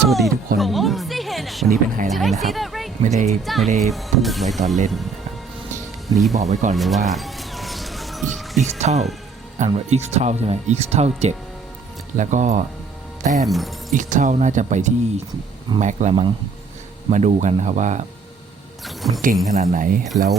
สวัสดีทุกคน วันนี้เป็นไฮไลท์นะครับ ไม่ได้ไม่ได้พูดไว้ตอนเล่นนะครับนี้บอกไว้ก่อนเลยว่า x เท่าอ่านว่า x เท่าใช่ไหม x เท่า7 แล้วก็แต้ม x เท่าน่าจะไปที่ max ละมั้ง มาดูกันนะครับว่า มันเก่งขนาดไหนแล้ว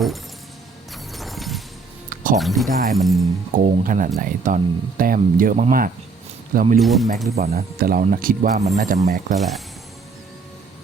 ของที่ได้มันโกงขนาดไหนตอนแต้มเยอะมากๆ เราไม่รู้ว่าแม็กหรือเปล่านะ แต่เรานะคิดว่ามันน่าจะแม็กแล้วแหละ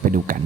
ไปดูกัน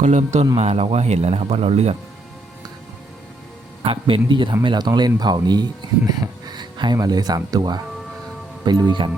ก็เริ่มต้นมาเราก็เห็นแล้วนะครับว่าเราเลือกอาร์คเบนที่จะทำให้เราต้องเล่นเผ่านี้ ให้มาเลย 3 ตัว ไปลุยกัน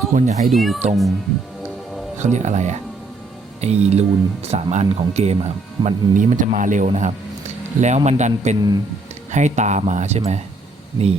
ทุกคนอยากให้ดูตรงเขาเรียกอะไรอะไอ้รูนสามอันของเกมครับมันนี้มันจะมาเร็วนะครับ แล้วมันดันเป็นให้ตามาใช่ไหมนี่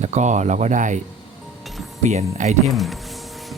แล้วก็เราก็ได้เปลี่ยนไอเทม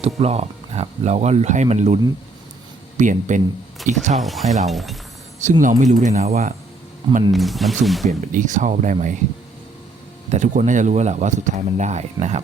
ทุกรอบนะครับ เราก็ให้มันลุ้นเปลี่ยนเป็นอีกเท่าให้เรา ซึ่งเราไม่รู้เลยนะว่ามันมันสุ่มเปลี่ยนเป็นอีกเท่าได้ไหมแต่ทุกคนน่าจะรู้แล้วแหละว่าสุดท้ายมันได้นะครับ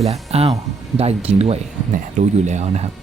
ไปแล้ว อ้าว ได้จริงด้วยเนี่ยรู้อยู่แล้วนะครับ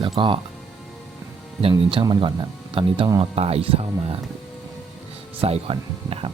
แล้วก็อย่างอื่นช่างมันก่อนนะตอนนี้ต้องเอาตาอีกเท่ามาใส่ก่อนนะครับ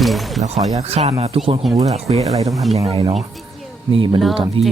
เคเราขออนุญาตข้ามนะครับทุกคนคงรู้แหละเควสอะไรต้องทำยังไงเนาะนี่มาดูตอนที่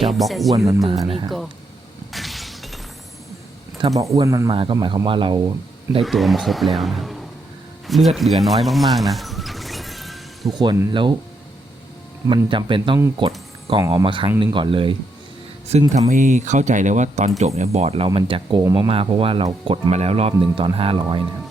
เจ้าบล็อกอ้วนมันมานะฮะถ้าบล็อกอ้วนมันมาก็หมายความว่าเราได้ตัวมาครบแล้วนะเลือดเหลือน้อยมากๆนะ ทุกคนแล้วมันจำเป็นต้องกดกล่องออกมาครั้งหนึ่งก่อนเลย ซึ่งทำให้เข้าใจเลยว่าตอนจบเนี่ยบอร์ดเรามันจะโกงมากๆ เพราะว่าเรากดมาแล้วรอบหนึ่งตอน 500 นะครับ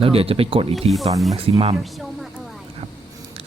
แล้วเดี๋ยว call. จะไปกดอีกทีตอนแม็กซิมัม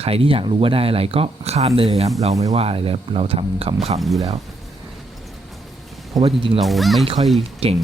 ใครที่อยากรู้ว่าได้อะไรก็ข้ามเลยครับ เราไม่ว่าอะไรเลยครับเราทำขำๆอยู่แล้ว เพราะว่าจริงๆเราไม่ค่อยเก่ง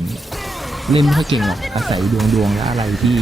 เล่นไม่ค่อยเก่งหรอกอาศัยดวงดวงๆและอะไรที่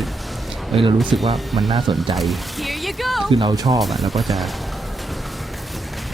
เออเรารู้สึกว่ามันน่าสนใจ Here you go. คือเราชอบอะเราก็จะ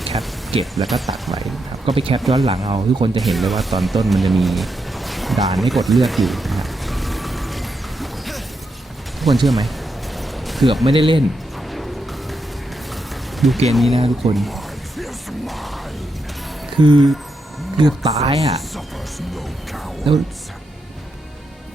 แคปเก็บแล้วก็ตัดไว้นะครับก็ไปแคปย้อนหลังเอาทุกคนจะเห็นเลยว่าตอนต้นมันจะมีด่านให้กดเลือกอยู่นะครับ ทุกคนเชื่อไหมเกือบไม่ได้เล่น ดูเกมนี้นะทุกคน คือเกือบตายอะ แล้ว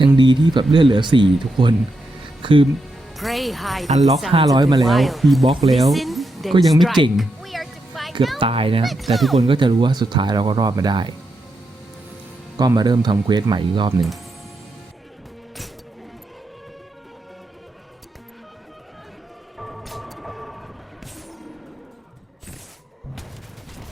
ยังดีที่แบบเลือดเหลือสี่ทุกคน คืออันล็อก 500 มาแล้วมีบล็อกแล้ว ก็ยังไม่เก่ง เกือบตายนะ แต่ทุกคนก็จะรู้ว่าสุดท้ายเราก็รอดมาได้ ก็มาเริ่มทำเควสใหม่อีกรอบหนึ่ง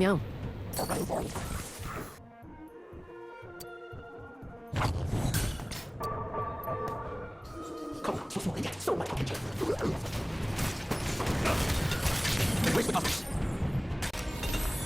Meow.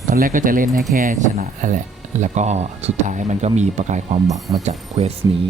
ตอนแรกก็จะเล่นให้แค่ชนะนั่นแหละ แล้วก็สุดท้ายมันก็มีประกายความหวังมาจากเควสนี้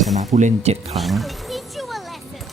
ชนะผู้เล่น 7 ครั้ง Teach you a lesson.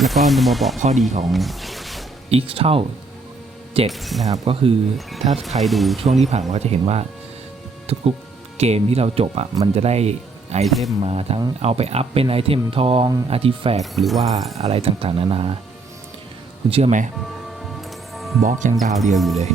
แล้วก็มาบอกข้อดีของ x เท่า 7 นะครับ ก็คือถ้าใครดูช่วงที่ผ่านก็จะเห็นว่าทุกๆเกมที่เราจบอะมันจะได้ไอเทมมาทั้งเอาไปอัพเป็นไอเทมทองอาร์ติแฟกต์หรือว่าอะไรต่างๆ นานา คุณเชื่อไหมบล็อกยังดาวเดียวอยู่เลย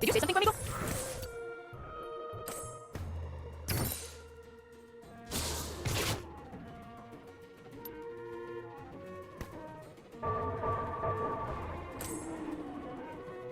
Did you say something, Flamingo?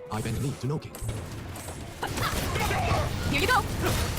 I bend the knee to no king. Here you go.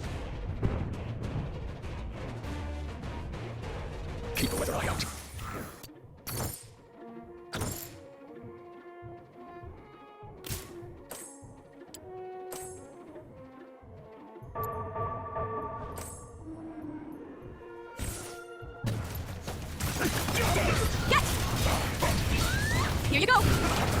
Here you go.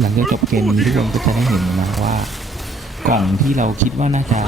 หลังจากจบเกมนี้ทุกคนก็จะได้เห็นนะว่ากล่องที่เราคิดว่าน่าจะ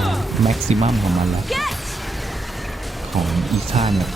แม็กซิมัมของมันแล้วของอีค่าเนี่ย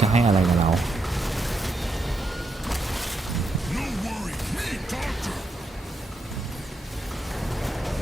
จะให้อะไรกับเรา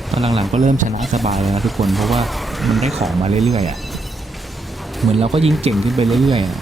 ตอนหลังๆก็เริ่มชนะสบายแล้วนะทุกคนเพราะว่ามันได้ของมาเรื่อยๆอะเหมือนเราก็ยิงเก่งขึ้นไปเรื่อยๆอะ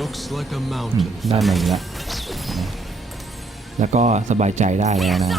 Looks like a อืม mountain. ได้มาอีกแล้วนะ แล้วก็สบายใจได้แล้วนะ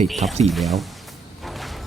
ติดท็อปสี่แล้ว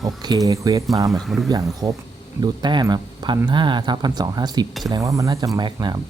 โอเคเควสมาหมายความาทุกอย่างครบ ดูแต้มนะพันห้าทับพันสองห้าสิบแสดงว่ามันน่าจะแม็กนะครับ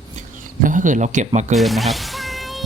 แล้วถ้าเกิดเราเก็บมาเกินนะครับ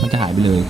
มันจะหายไปเลย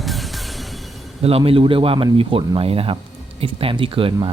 แล้วเราไม่รู้ด้วยว่ามันมีผลไหมนะครับไอ้แต้มที่เกินมา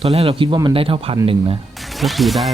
ตอนแรกเราคิดว่ามันได้เท่าพันหนึ่งนะก็คือได้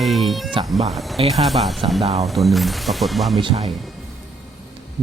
สามบาทไอ้ห้าบาทสามดาวตัวหนึ่งปรากฏว่าไม่ใช่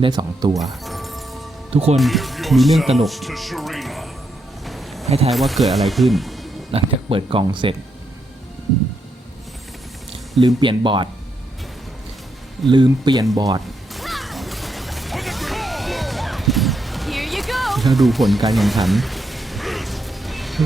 ได้สองตัว ทุกคนมีเรื่องตลก ให้ทายว่าเกิดอะไรขึ้น หลังจากเปิดกล่องเสร็จ ลืมเปลี่ยนบอร์ด ลืมเปลี่ยนบอร์ดถ้าดูผลการแข่งขัน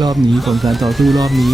รอบนี้ผลการต่อสู้รอบนี้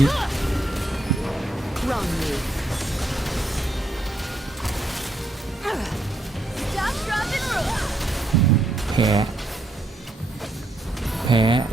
แพ้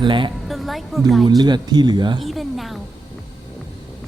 แพ้และ The light will ดู guide เลือดที่เหลือ you, even now.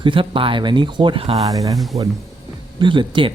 คือถ้าตายไปนี่โคตรฮาเลยนะทุกคน เลือดเหลือเจ็ด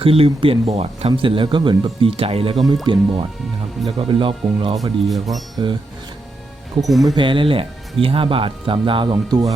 คือลืมเปลี่ยนบอร์ดทำเสร็จแล้วก็เหมือนแบบดีใจแล้วก็ไม่เปลี่ยนบอร์ดนะครับ แล้วก็เป็นรอบกงล้อพอดีแล้วก็เออก็คงไม่แพ้แล้วแหละ มีห้าบาทสามดาวสองตัว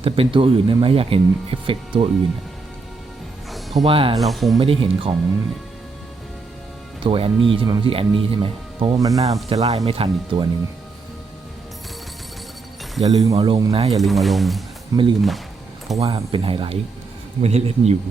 แต่เป็นตัวอื่นเนี่ยไหมอยากเห็นเอฟเฟกต์ตัวอื่นอะเพราะว่าเราคงไม่ได้เห็นของตัวแอนนี่ใช่ไหมมันชื่อแอนนี่ใช่ไหม เพราะว่ามันน่าจะไล่ไม่ทันอีกตัวหนึ่งอย่าลืมเอาลงนะ อย่าลืมเอาลงไม่ลืมหรอกเพราะว่าเป็นไฮไลท์ไม่ได้เล่นอยู่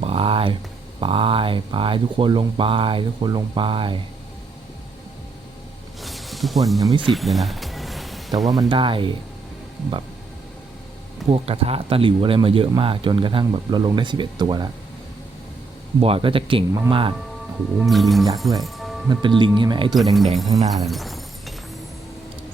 ไปไปไปทุกคนลงไป ทุกคนลงไป ทุกคนยังไม่สิบเลยนะ แต่ว่ามันได้แบบพวกกระทะตะหลิวอะไรมาเยอะมากจนกระทั่งแบบเราลงได้สิบเอ็ดตัวแล้ว บอร์ดก็จะเก่งมาก ๆ โหมีลิงยักษ์ด้วย มันเป็นลิงใช่ไหมไอตัวแดงๆข้างหน้านั่นแหละ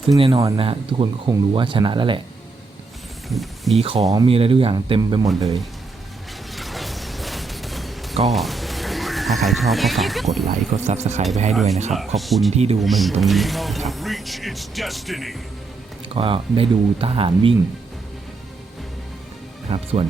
ซึ่งแน่นอนนะฮะทุกคนก็คงรู้ว่าชนะแล้วแหละ มีของมีอะไรทุกอย่างเต็มไปหมดเลย ก็ถ้าใครชอบก็ฝากกดไลค์กด Subscribe ไปให้ด้วยนะครับ ขอบคุณที่ดูมาถึงตรงนี้ ก็ได้ดูทหารวิ่งครับส่วน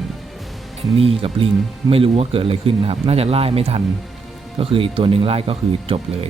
แอนนี่กับลิง ไม่รู้ว่าเกิดอะไรขึ้นนะครับ น่าจะไล่ไม่ทัน ก็คืออีกตัวหนึ่งไล่ก็คือจบเลย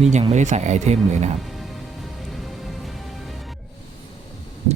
นี่ยังไม่ได้ใส่ไอเทมเลยนะครับ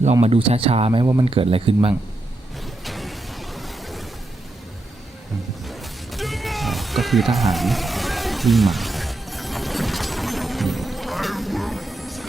ลองมาดูช้าๆไหมว่ามันเกิดอะไรขึ้นบ้างก็คือทหารวิ่งมา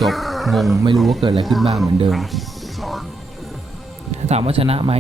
จบงงไม่รู้ว่าเกิดอะไรขึ้นบ้างเหมือนเดิม ถ้าถามว่าชนะไหม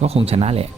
ก็คงชนะแหละ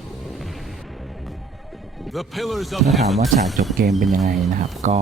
ถ้าถามว่าฉากจบเกมเป็นยังไงนะครับ ก็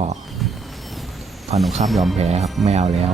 พอหนุ่มข้ามยอมแพ้ครับไม่เอาแล้ว